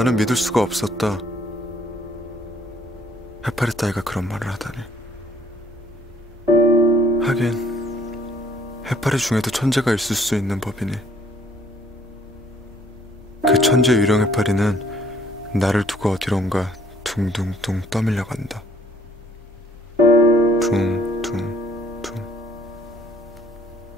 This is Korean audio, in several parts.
나는 믿을 수가 없었다. 해파리 따위가 그런 말을 하다니. 하긴 해파리 중에도 천재가 있을 수 있는 법이니. 그 천재 유령 해파리는 나를 두고 어디론가 둥둥둥 떠밀려 간다.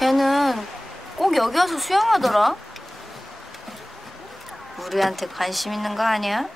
쟤는 꼭 여기 와서 수영하더라. 우리한테 관심 있는 거 아니야?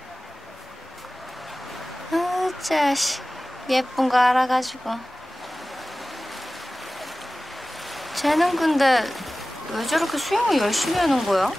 아, 자식. 예쁜 거 알아가지고. 쟤는 근데 왜 저렇게 수영을 열심히 하는 거야?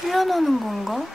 훈련하는 건가?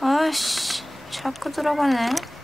아이씨, 자꾸 들어가네.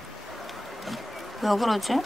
왜 그러지?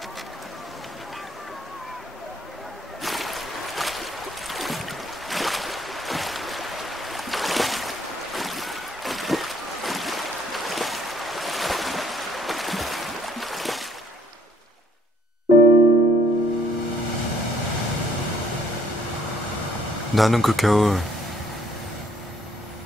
나는 그 겨울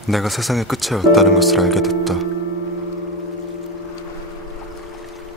내가 세상의 끝이었다는 것을 알게 됐다.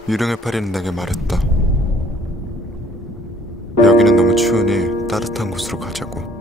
유령의 파리는 내게 말했다. 여기는 너무 추우니 따뜻한 곳으로 가자고.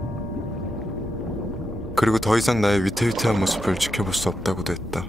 그리고 더 이상 나의 위태위태한 모습을 지켜볼 수 없다고도 했다.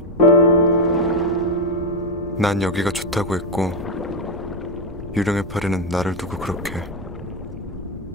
난 여기가 좋다고 했고, 유령의 파리는 나를 두고 그렇게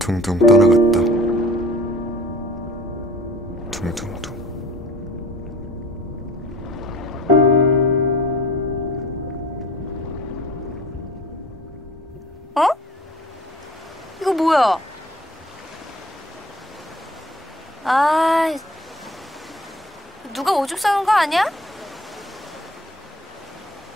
둥둥 떠나갔다.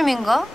개오줌인가?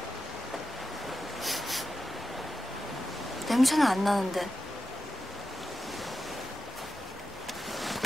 냄새는 안 나는데.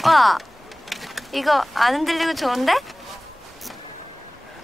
와, 이거 안 흔들리고 좋은데?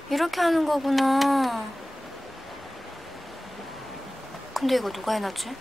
이렇게 하는 거구나. 근데 이거 누가 해놨지?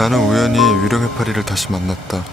나는 우연히 유령의 파리를 다시 만났다.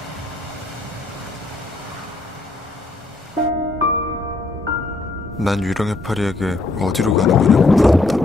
난 유령의 파리에게 어디로 가는 거냐고 물었다.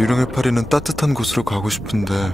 유령의 파리는 따뜻한 곳으로 가고 싶은데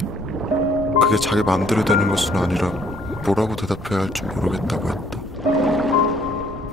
그게 자기 마음대로 되는 것은 아니라 뭐라고 대답해야 할지 모르겠다고 했다.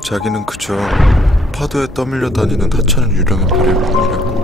자기는 그저 파도에 떠밀려 다니는 하찮은 유령의 파리일 뿐이라고.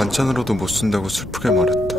반찬으로도 못 쓴다고 슬프게 말했다.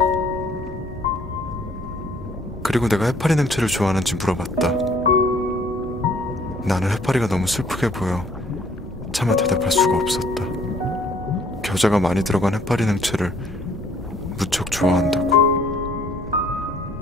그리고 내가 해파리 냉채를 좋아하는지 물어봤다. 나는 해파리가 너무 슬프게 보여 차마 대답할 수가 없었다. 겨자가 많이 들어간 해파리 냉채를 무척 좋아한다고.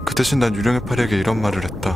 그 대신 난 유령 해파리에게 이런 말을 했다.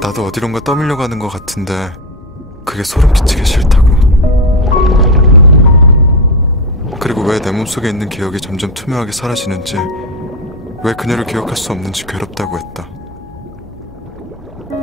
나도 어디론가 떠밀려 가는 것 같은데 그게 소름 끼치게 싫다고. 그리고 왜 내 몸속에 있는 기억이 점점 투명하게 사라지는지 왜 그녀를 기억할 수 없는지 괴롭다고 했다.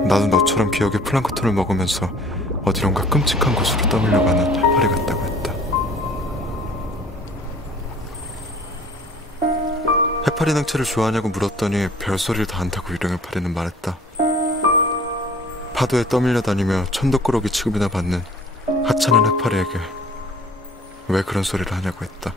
나도 너처럼 기억의 플랑크톤을 먹으면서 어디론가 끔찍한 곳으로 떠밀려가는 해파리 같다고 했다. 해파리 냉채를 좋아하냐고 물었더니 별소리를 다 한다고 유령의 파리는 말했다. 파도에 떠밀려 다니며 천덕꾸러기 취급이나 받는 하찮은 해파리에게 왜 그런 소리를 하냐고 했다.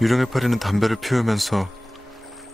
유령의 파리는 담배를 피우면서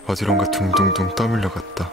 어디론가 둥둥둥 떠밀려 갔다.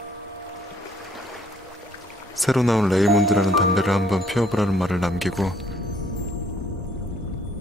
새로 나온 레이몬드라는 담배를 한번 피워보라는 말을 남기고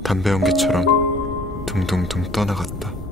담배 연기처럼 둥둥둥 떠나갔다.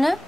또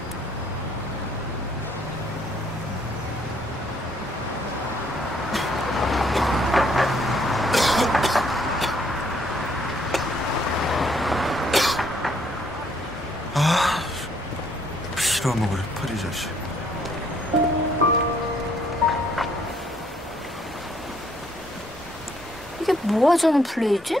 뭐 하자는 플레이지?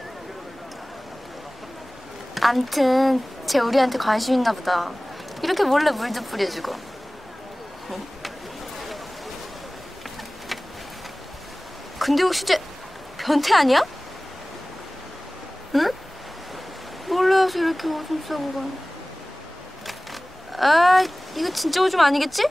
암튼 쟤 우리한테 관심 있나 보다. 이렇게 몰래 물도 뿌려주고. 응? 근데 혹시 쟤 변태 아니야? 응? 몰래 와서 이렇게 오줌 싸고 가. 아, 이거 진짜 오줌 아니겠지?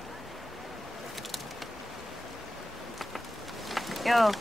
야,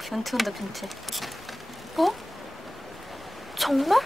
변태 온다 변태. 뭐? 정말?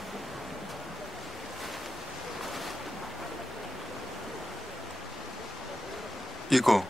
이거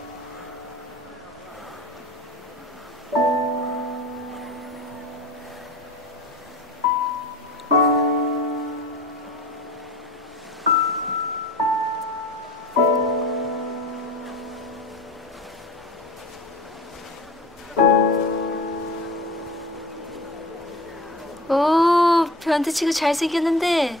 런트치고 잘생겼는데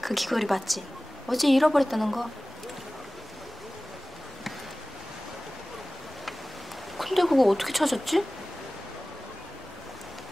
그 귀걸이 맞지? 어제 잃어버렸다는 거 근데 그거 어떻게 찾았지?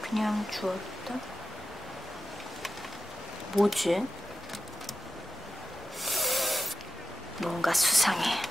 그냥 주웠다? 뭐지? 뭔가 수상해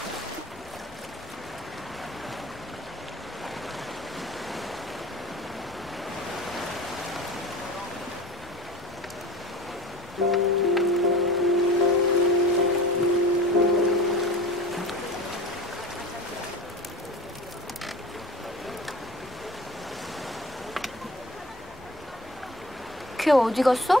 어디 갔어?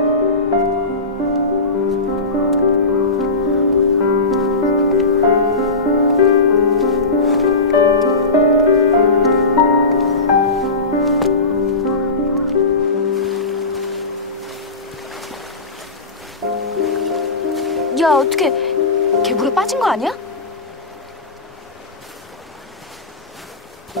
す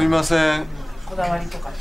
みませんこだわりとか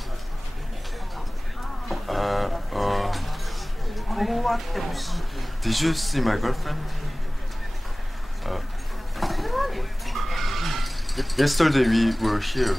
ああこうあってほしい Did you see my girlfriend? Uh, yesterday we were here.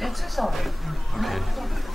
It's all right. Okay.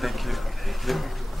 Thank you. Thank you.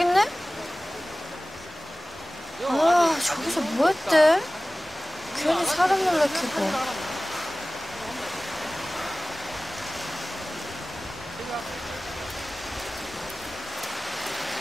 있네? 아 저기서 뭐 했대? 괜히 사람 놀래키고.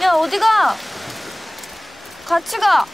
야 어디 가? 같이 가.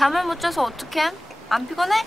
잠을 못 자서 어떡해? 안 피곤해?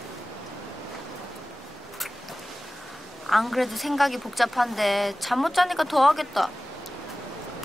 안 그래도 생각이 복잡한데 잠 못 자니까 더 하겠다.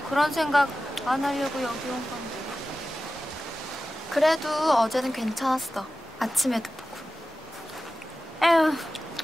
그런 생각 안 하려고 여기 온 건데. 그래도 어제는 괜찮았어. 아침에도 보고. 에휴,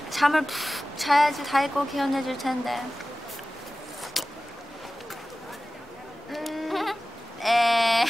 잠을 푹 자야지 다 있고 개운해질 텐데. 음, 에.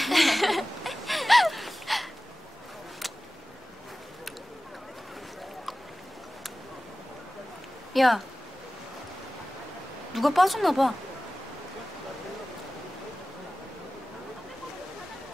야, 누가 빠졌나 봐.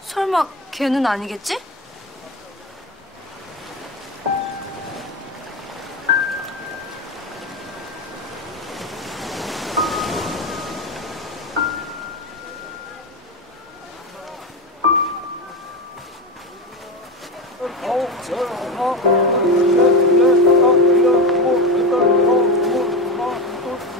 설마 걔는 아니겠지?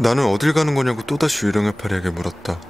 나는 어딜 가는 거냐고 또다시 유령 해파리에게 물었다.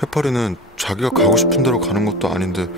해파리는 자기가 가고 싶은 대로 가는 것도 아닌데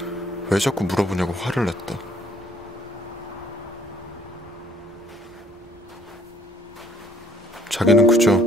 왜 자꾸 물어보냐고 화를 냈다. 자기는 그저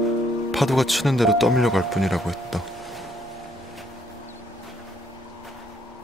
파도가 치는 대로 떠밀려 갈 뿐이라고 했다.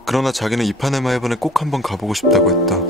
그러나 자기는 이파네마 해변에 꼭 한번 가보고 싶다고 했다.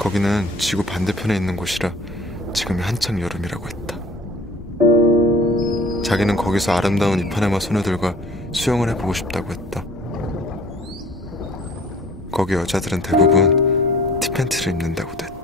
거기는 지구 반대편에 있는 곳이라 지금이 한창 여름이라고 했다. 자기는 거기서 아름다운 이파네마 소녀들과 수영을 해보고 싶다고 했다. 거기 여자들은 대부분 티팬티를 입는다고도 했다.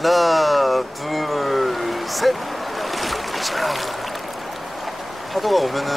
하나, 둘, 셋. 자, 파도가 오면은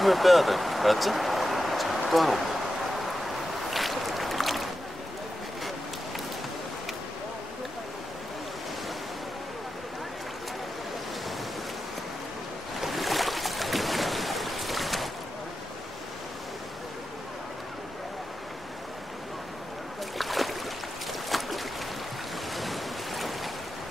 힘을 빼야 돼. 알았지? 자, 또 하나. 온다.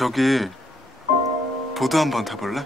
저기 보드 한번 타볼래?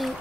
이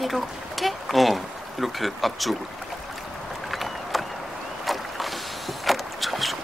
이렇게? 어, 이렇게 앞쪽으로. 잡아줄게.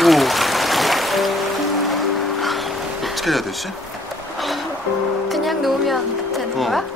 오. 어떻게 해야 되지? 그냥 놓으면 되는 어. 거야?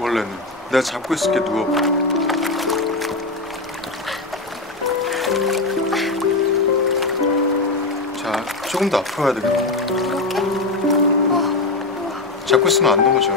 원래는 내가 잡고 있을게 누워 조금 더 앞으로 가야 되겠다. 이렇게? 어, 잡고 있으면 안 넘어져.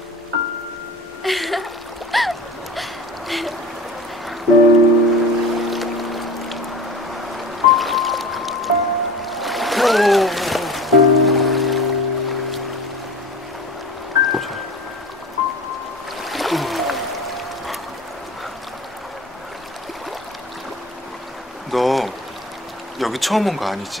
여기 처음 온 거 아니지?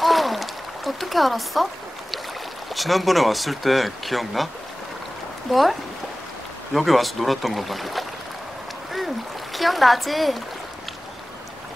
어, 어떻게 알았어? 지난번에 왔을 때 기억나? 뭘? 여기 와서 놀았던 거 말이야. 응, 기억나지.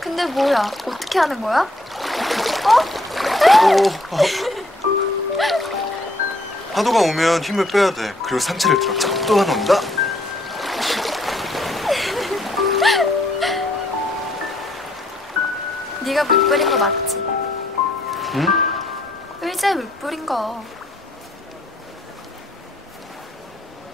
근데 뭐야? 어떻게 하는 거야? 파도가 오면 힘을 빼야 돼. 그리고 상체를 들어. 자, 또 하나 온다.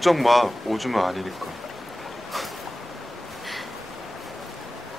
걱정 마. 오줌은 아니니까.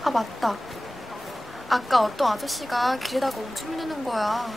아 맞다. 아까 어떤 아저씨가 길에다가 오줌 누는 거야.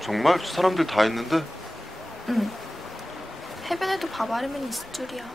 정말 사람들 다 있는데 응. 해변에도 바바리맨 있을 줄이야.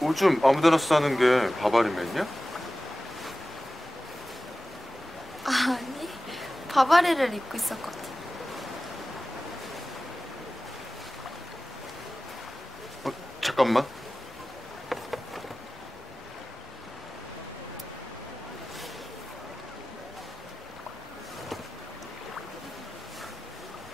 오줌 아무데나 싸는 게 바바리맨이야? 아니, 바바리를 입고 있었거든. 어, 잠깐만.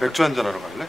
맥주 한잔 하러 갈래?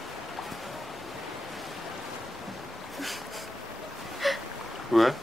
왜?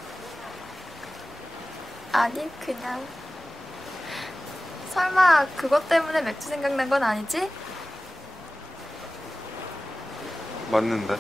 아니, 그냥. 설마 그것 때문에 맥주 생각난 건 아니지? 맞는데.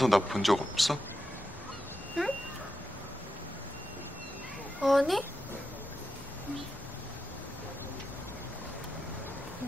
어디서 나 본 적 없어? 응? 아니?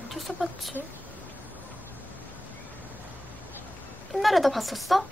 어디서 봤지? 옛날에 나 봤었어?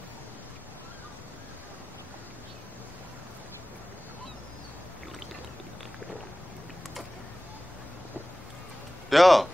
야,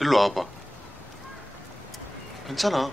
일로 와봐. 괜찮아.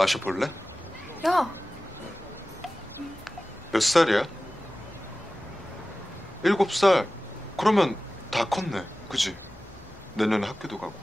마셔볼래? 야, 몇 살이야? 일곱 살. 그러면 다 컸네. 그지? 내년에 학교도 가고.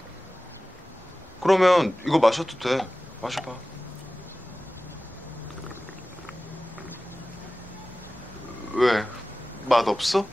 그러면 이거 마셔도 돼. 마셔봐. 왜? 맛 없어?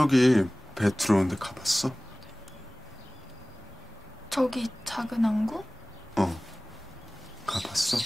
저기 배 들어오는데 가봤어? 저기 작은 항구? 어. 가봤어?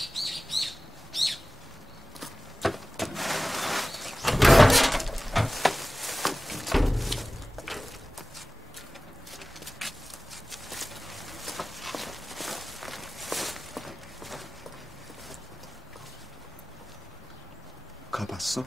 가봤어?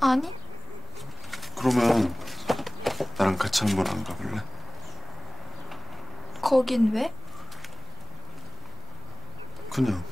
아니, 그러면 나랑 같이 한번 안 가볼래? 거긴 왜? 그냥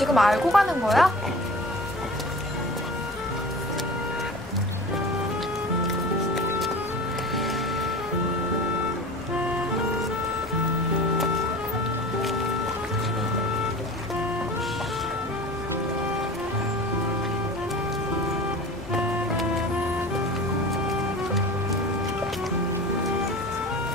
지금 알고 가는 거야?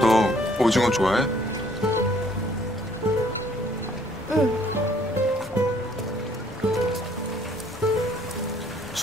너 오징어 좋아해?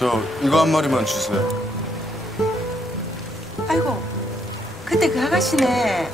저 이거 한 마리만 주세요. 아이고, 그때 그 아가씨네.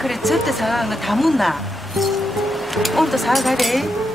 그래, 저때 사간 거 다 묻나? 오늘도 사가래.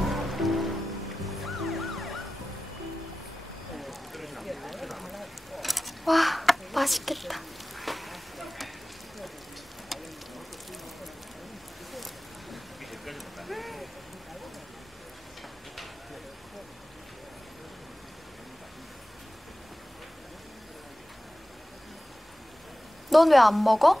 넌 왜 안 먹어?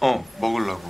어, 먹으려고.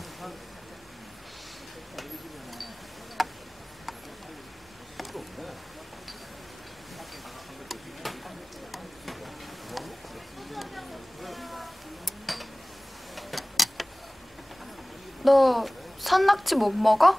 너 산낙지 못 먹어?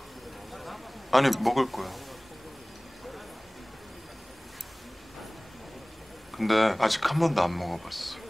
아니, 먹을 거야. 근데 아직 한 번도 안 먹어봤어.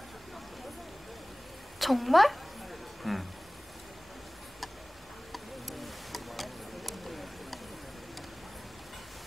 정말? 응.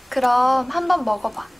그럼 한번 먹어봐.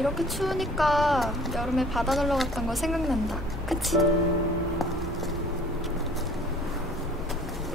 이렇게 추우니까 여름에 바다 놀러 갔던 거 생각난다. 그치?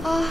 아,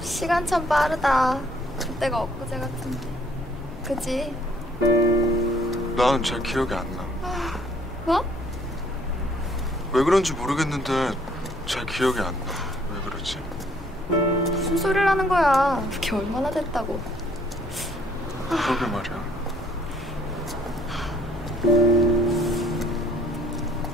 시간 참 빠르다. 그때가 엊그제 같은데. 그지? 나는 잘 기억이 안 나. 뭐? 왜 그런지 모르겠는데 잘 기억이 안 나. 왜 그러지? 무슨 소리를 하는 거야. 그게 얼마나 됐다고.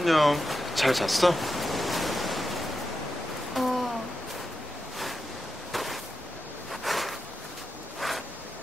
안녕. 잘 잤어? 어.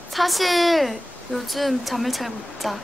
사실 요즘 잠을 잘 못 자.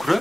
그래?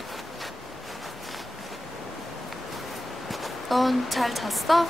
넌 잘 잤어?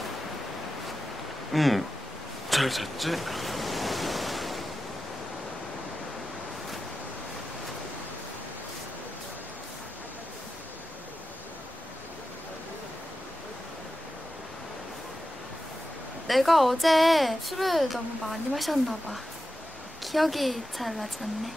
응. 잘 잤지? 내가 어제 술을 너무 많이 마셨나 봐. 기억이 잘 나지 않네.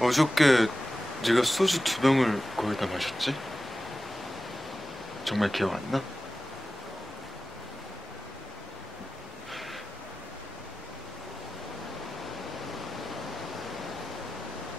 어저께 네가 소주 두 병을 거의 다 마셨지? 정말 기억 안 나?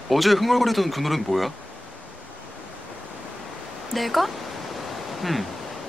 어제 흥얼거리던 그 노래는 뭐야? 내가? 응.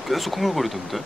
계속 흥얼거리던데.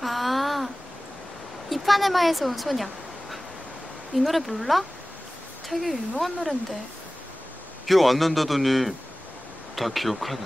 아, 이 파네마에서 온 소녀. 이 노래 몰라? 되게 유명한 노랜데. 기억 안 난다더니 다 기억하네.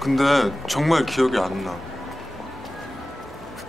근데 정말 기억이 안 나.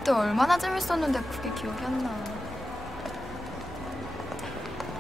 그때 얼마나 재밌었는데 그게 기억이 안 나.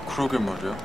그러게 말이야.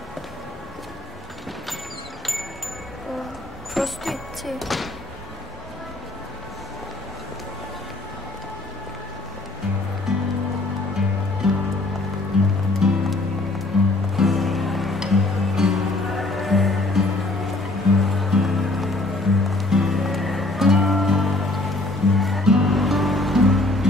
뭐, 그럴 수도 있지.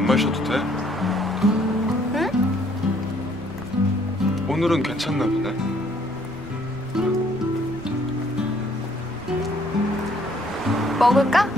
안 마셔도 돼? 응? 오늘은 괜찮나 보네. 먹을까?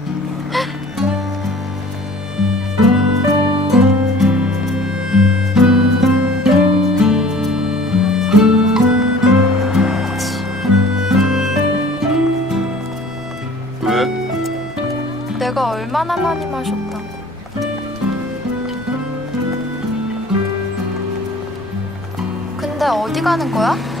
거야?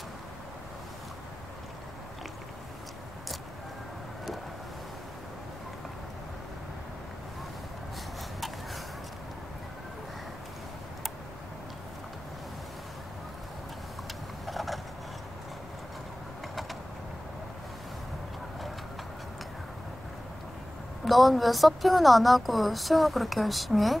넌 왜 서핑은 안 하고 수영을 그렇게 열심히 해?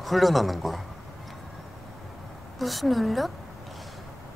훈련하는 거야. 무슨 훈련?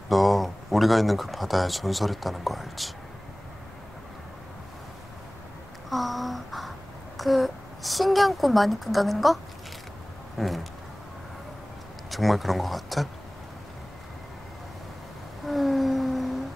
너 우리가 있는 그 바다에 전설 있다는 거 알지? 아, 그 신기한 꿈 많이 꾼다는 거? 응. 정말 그런 거 같아? 음,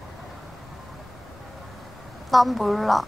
난 몰라.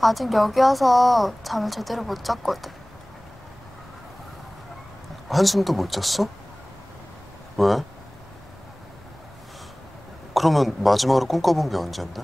아직 여기 와서 잠을 제대로 못 잤거든. 한숨도 못 잤어? 왜? 그러면 마지막으로 꿈꿔본 게 언젠데?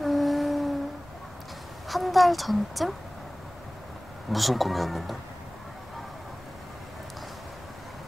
음, 한 달 전쯤? 무슨 꿈이었는데?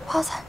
화살.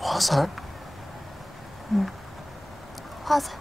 화살? 화살.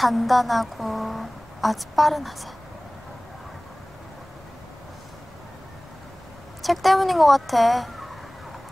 단단하고 아주 빠른 화살. 책 때문인 것 같아.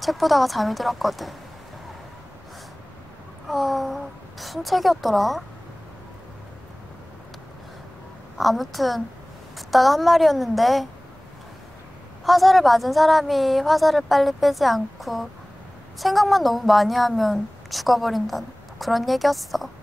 책 보다가 잠이 들었거든. 어, 무슨 책이었더라? 아무튼 붙다가 한 말이었는데 화살을 맞은 사람이 화살을 빨리 빼지 않고 생각만 너무 많이 하면 죽어버린다는 뭐 그런 얘기였어.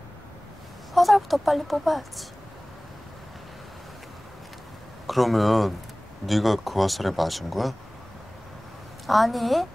화살부터 빨리 뽑아야지. 그러면 네가 그 화살에 맞은 거야? 아니,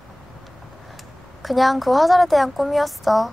그냥 그 화살에 대한 꿈이었어.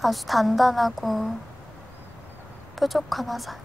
아주 단단하고 뾰족한 화살.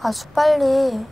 아주 빨리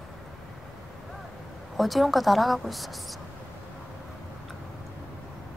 어디론가 날아가고 있었어.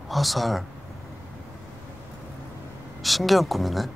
화살. 신기한 꿈이네.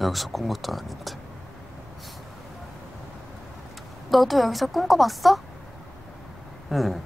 여기서 꾼 것도 아닌데. 너도 여기서 꿈꿔봤어? 응.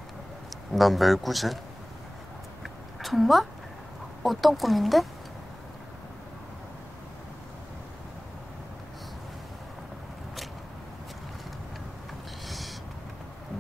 난 매일 꾸지. 정말? 어떤 꿈인데?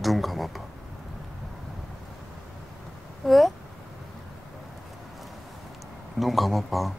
눈 감아봐. 왜? 눈 감아봐.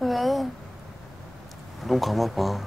왜? 눈 감아봐.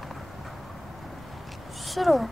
싫어.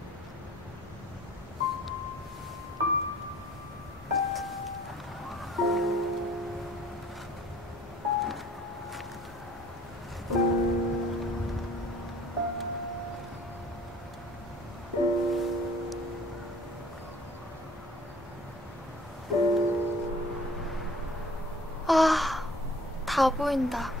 다 보인다.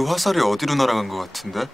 그 화살이 어디로 날아간 것 같은데?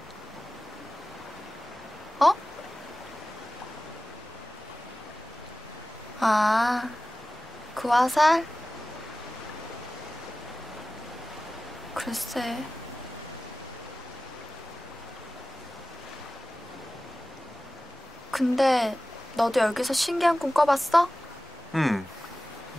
어? 아, 그 화살? 글쎄. 근데 너도 여기서 신기한 꿈 꿔봤어? 응.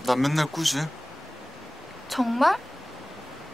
난 맨날 꾸지. 정말?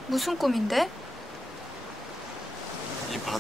무슨 꿈인데?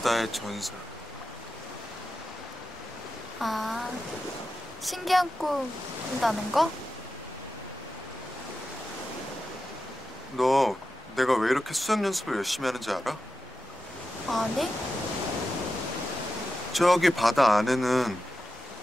이 바다의 전설. 아, 신기한 꿈 꾼다는 거? 너 내가 왜 이렇게 수영 연습을 열심히 하는지 알아? 아니? 저기 바다 안에는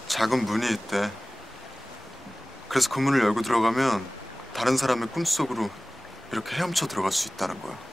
작은 문이 있대. 그래서 그 문을 열고 들어가면 다른 사람의 꿈속으로 이렇게 헤엄쳐 들어갈 수 있다는 거야.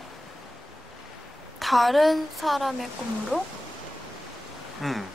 다른 사람의 꿈으로? 응.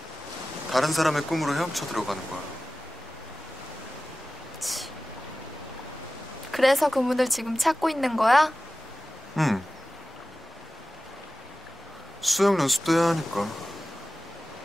다른 사람의 꿈으로 헤엄쳐 들어가는 거야. 그래서 그 문을 지금 찾고 있는 거야? 응. 수영 연습도 해야 하니까.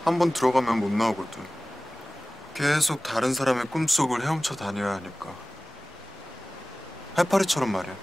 한 번 들어가면 못 나오거든. 계속 다른 사람의 꿈속을 헤엄쳐 다녀야 하니까. 해파리처럼 말이야.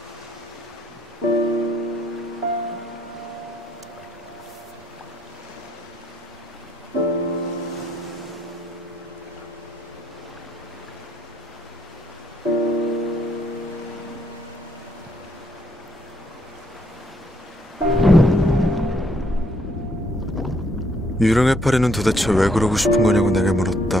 유령 해파리는 도대체 왜 그러고 싶은 거냐고 내게 물었다.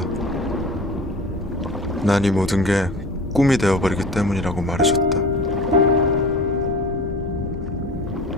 난 이 모든 게 꿈이 되어버리기 때문이라고 말해줬다.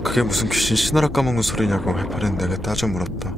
그게 무슨 귀신 신하라 까먹는 소리냐고 해파리는 내게 따져 물었다.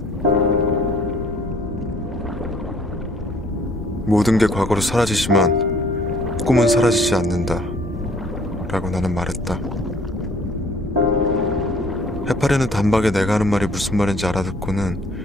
모든 게 과거로 사라지지만 꿈은 사라지지 않는다. 라고 나는 말했다. 해파리는 단박에 내가 하는 말이 무슨 말인지 알아듣고는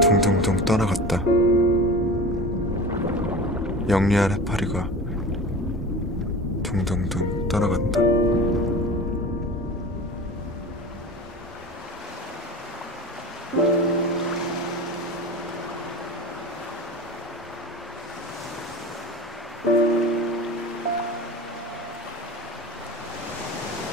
둥둥둥 떠나갔다. 영리한 해파리가 둥둥둥 떠나간다.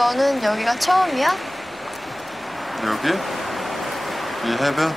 너는 여기가 처음이야? 여기? 이 해변?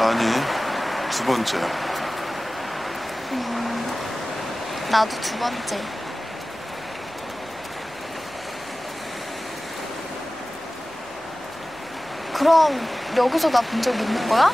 아니, 두 번째야. 나도 두 번째. 그럼 여기서 나 본 적 있는 거야?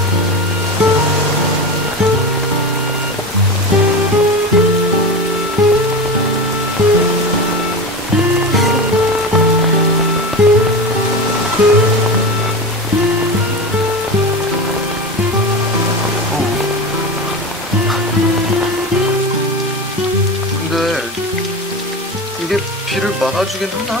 막아주긴 하나?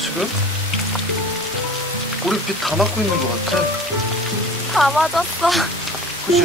지금? 우리 비다 막고 있는 것 같아. 다 맞았어. 그치?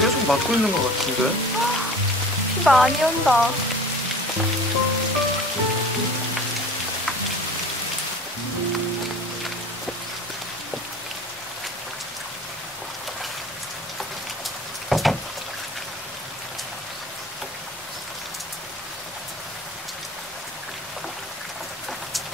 계속 막고 있는 것 같은데? 비 많이 온다.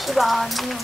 비 많이 온다.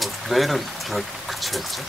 뭐, 내일은 비가 그치겠지?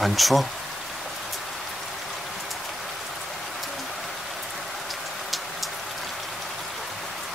안 추워?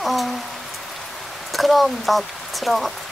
어, 그럼 나 들어가. 그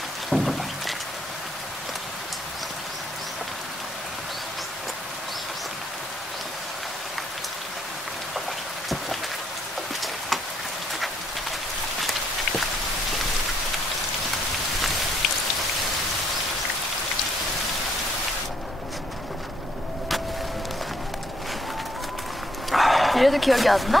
기억이 안 나?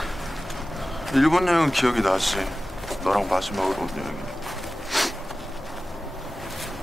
일본 여행은 기억이 나지. 너랑 마지막으로 온 여행이.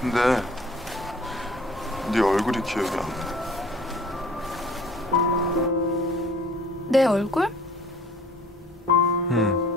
근데 네 얼굴이 기억이 안 나. 내 얼굴? 응.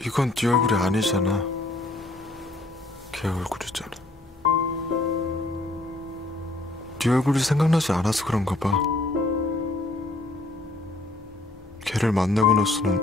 이건 네 얼굴이 아니잖아. 걔 얼굴이잖아. 네 얼굴이 생각나지 않아서 그런가 봐. 걔를 만나고 나서는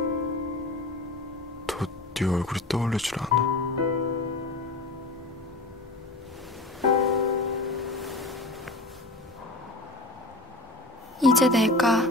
더 네 얼굴이 떠올리질 않아. 이제 내가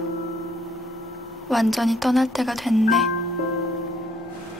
완전히 떠날 때가 됐네.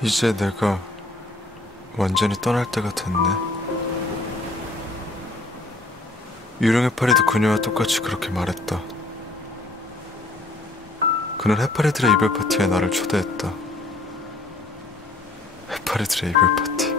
이제 내가 완전히 떠날 때가 됐네. 유령 해파리도 그녀와 똑같이 그렇게 말했다. 그는 해파리들의 이별 파티에 나를 초대했다. 해파리들의 이별 파티.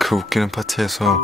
그 웃기는 파티에서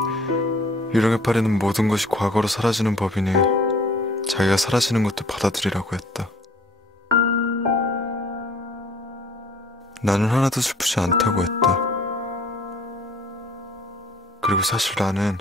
유령 해파리는 모든 것이 과거로 사라지는 법이니 자기가 사라지는 것도 받아들이라고 했다. 나는 하나도 슬프지 않다고 했다. 그리고 사실 나는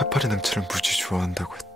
해파리 냉채를 무지 좋아한다고 했다.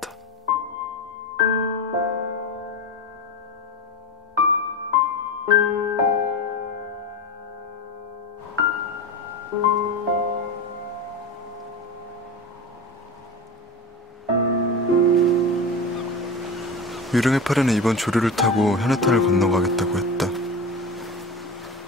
유령 해파리는 이번 조류를 타고 현해탄을 건너가겠다고 했다.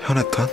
현해탄?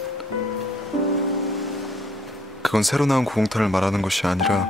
그건 새로 나온 고공탄을 말하는 것이 아니라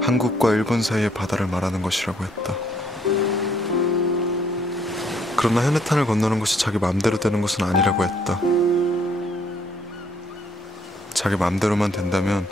한국과 일본 사이의 바다를 말하는 것이라고 했다. 그러나 현해탄을 건너는 것이 자기 마음대로 되는 것은 아니라고 했다. 자기 마음대로만 된다면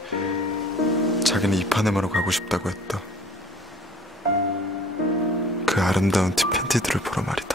자기는 이파네마로 가고 싶다고 했다. 그 아름다운 티팬티들을 보러 말이다.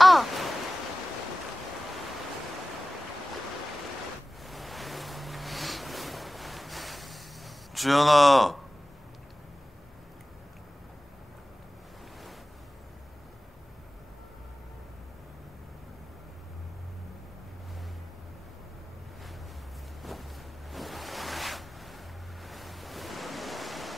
아! 주연아.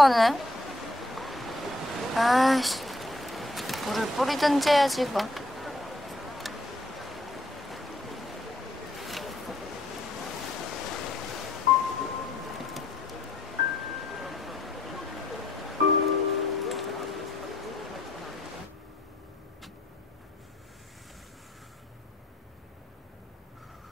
또 들어가네. 아이씨. 물을 뿌리든지 해야지, 이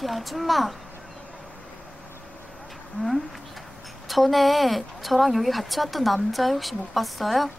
저기 아줌마. 응? 전에 저랑 여기 같이 왔던 남자 혹시 못 봤어요?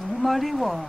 누구 말이고?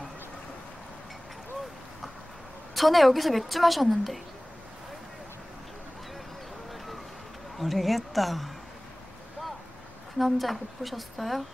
전에 여기서 맥주 마셨는데. 모르겠다. 그 남자 못 보셨어요?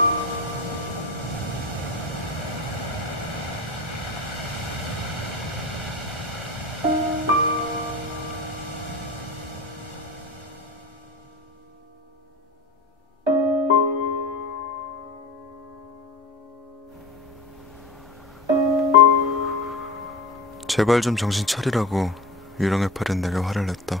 제발 좀 정신 차리라고 유령의 팔은 내게 화를 냈다.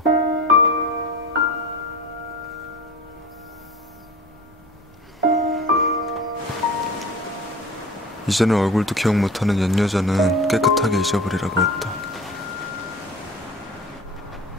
이제는 얼굴도 기억 못하는 옛 여자는 깨끗하게 잊어버리라고 했다.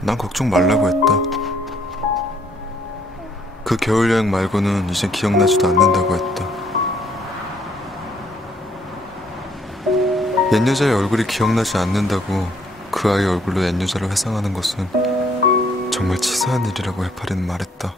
난 걱정 말라고 했다. 그 겨울 여행 말고는 이젠 기억나지도 않는다고 했다. 옛 여자의 얼굴이 기억나지 않는다고 그 아이 얼굴로 옛 여자를 회상하는 것은 정말 치사한 일이라고 해파리는 말했다.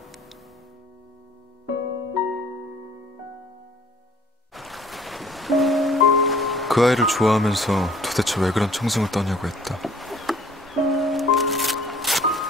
그 아이를 좋아하면서 도대체 왜 그런 청승을 떠냐고 했다.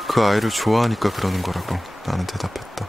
그 아이를 좋아하니까 그러는 거라고 나는 대답했다.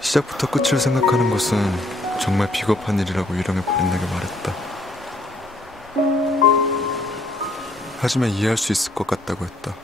시작부터 끝을 생각하는 것은 정말 비겁한 일이라고 유령의 버린 내게 말했다. 하지만 이해할 수 있을 것 같다고 했다.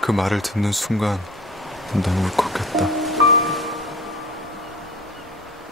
그 말을 듣는 순간 너무 울컥했다.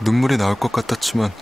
눈물이 나올 것 같았지만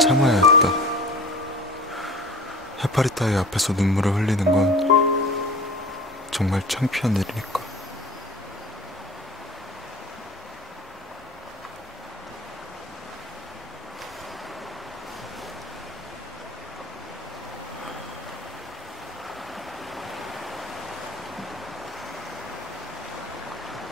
참아야 했다. 해파리 따위 앞에서 눈물을 흘리는 건 정말 창피한 일이니까.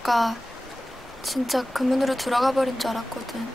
너가 진짜 그 문으로 들어가 버린 줄 알았거든.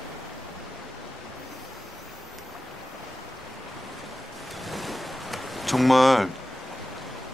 정말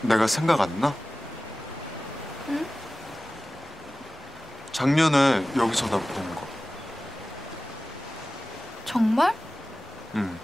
내가 생각 안 나? 응? 작년에 여기서 날본 거. 정말? 응.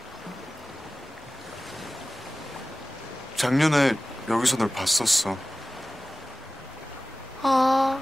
작년에 여기서 널 봤었어. 아,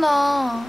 그랬구나.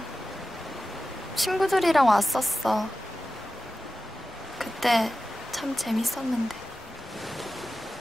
친구들이랑 왔었어. 그때 참 재밌었는데.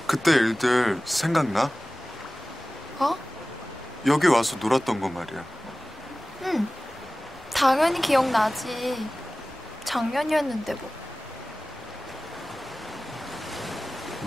그때 일들 생각나? 어? 여기 와서 놀았던 거 말이야. 응. 당연히 기억나지. 작년이었는데 뭐.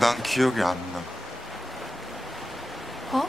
난 기억이 안 나. 어?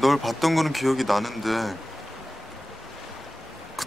널 봤던 거는 기억이 나는데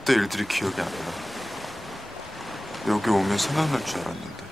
그때 일들이 기억이 안 나. 여기 오면 생각날 줄 알았는데.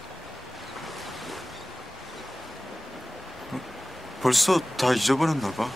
어? 벌써 다 잊어버렸나 봐.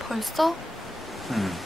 벌써? 응.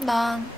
난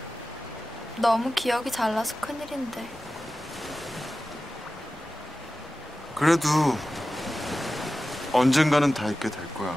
너무 기억이 잘 나서 큰일인데. 그래도 언젠가는 다 잊게 될 거야.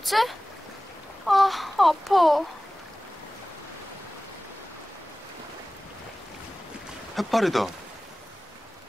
뭐지? 아, 아파. 해파리다.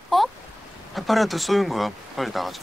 어? 해파리한테 쏘인 거야. 빨리 나가자.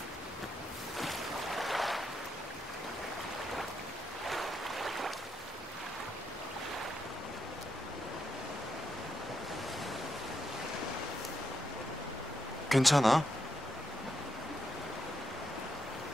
괜찮아?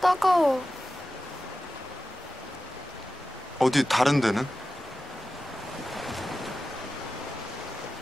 따가워. 어디 다른 데는?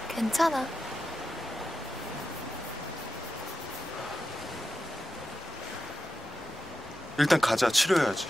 괜찮아. 일단 가자. 치료해야지.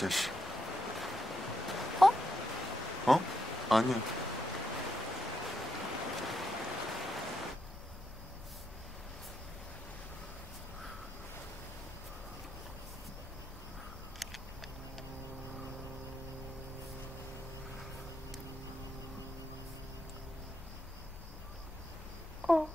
자식. 어? 어? 아니야. 어.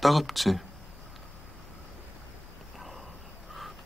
따갑지?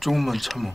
조금만 참어.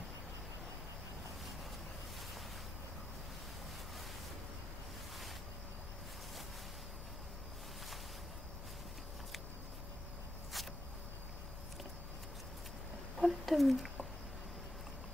허리 때문이고.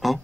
어?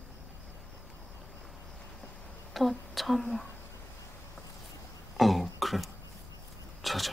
나 잠아. 어, 그래. 자자.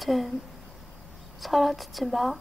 이젠 사라지지 마.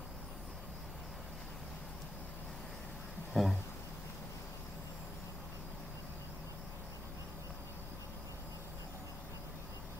어.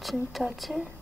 진짜지?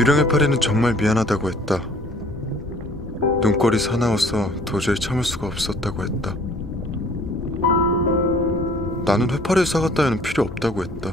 유령 해파리는 정말 미안하다고 했다. 눈꼴이 사나워서 도저히 참을 수가 없었다고 했다. 나는 사과 따위는 필요 없다고 했다.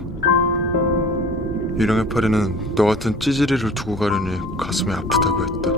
유령 해파리는 너 같은 찌질이를 두고 가려니 가슴이 아프다고 했다.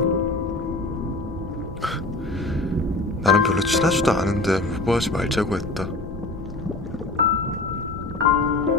나는 별로 친하지도 않은데 후보하지 말자고 했다.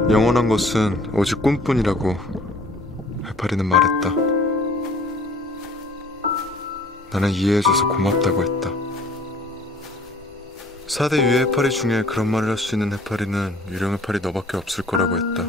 영원한 것은 오직 꿈뿐이라고 해파리는 말했다. 나는 이해해줘서 고맙다고 했다. 4대 유해 해파리 중에 그런 말을 할 수 있는 해파리는 유령 해파리 너밖에 없을 거라고 했다.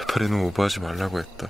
해파리는 오버하지 말라고 했다.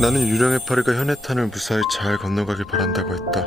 나는 유령 해파리가 현해탄을 무사히 잘 건너가길 바란다고 했다.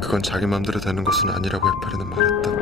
그건 자기 맘대로 되는 것은 아니라고 해파리는 말했다.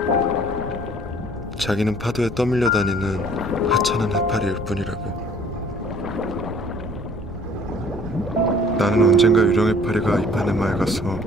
자기는 파도에 떠밀려 다니는 하찮은 해파리일 뿐이라고. 나는 언젠가 유령 해파리가 이파네마에 가서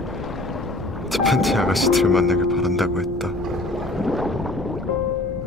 티팬티 아가씨들을 만나길 바란다고 했다.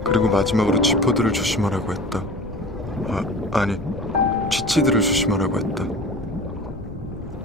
그리고 마지막으로 쥐포들을 조심하라고 했다. 아, 아니, 쥐치들을 조심하라고 했다.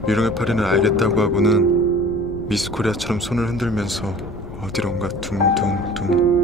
유령 해파리는 알겠다고 하고는 미스 코리아처럼 손을 흔들면서 어디론가 둥둥둥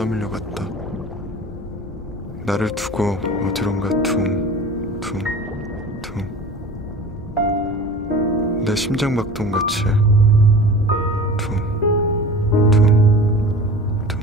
떠밀려 갔다. 나를 두고 어디론가 둥 둥 둥. 내 심장 박동같이 둥 둥 둥.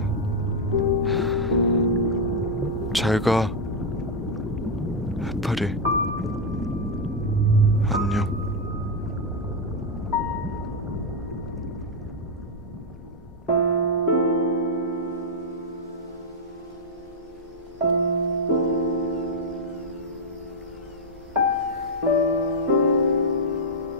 잘 가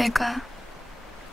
내가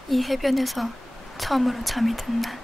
이 해변에서 처음으로 잠이 든 날.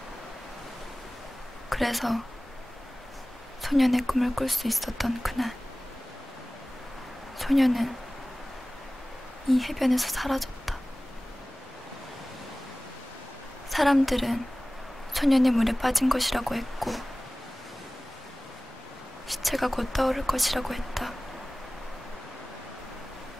그래서 소년의 꿈을 꿀 수 있었던 그날. 소년은 이 해변에서 사라졌다. 사람들은 소년이 물에 빠진 것이라고 했고, 시체가 곧 떠오를 것이라고 했다.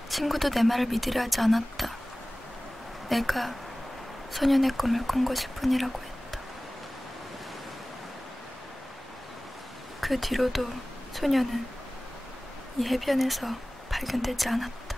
친구도 내 말을 믿으려 하지 않았다. 내가 소년의 꿈을 꾼 것일 뿐이라고 했다. 그 뒤로도 소년은 이 해변에서 발견되지 않았다.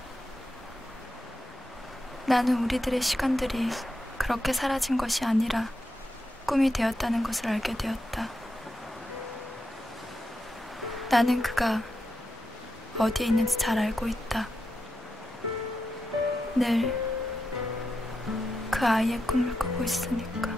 나는 우리들의 시간들이 그렇게 사라진 것이 아니라 꿈이 되었다는 것을 알게 되었다. 나는 그가 어디에 있는지 잘 알고 있다. 늘 그 아이의 꿈을 꾸고 있으니까.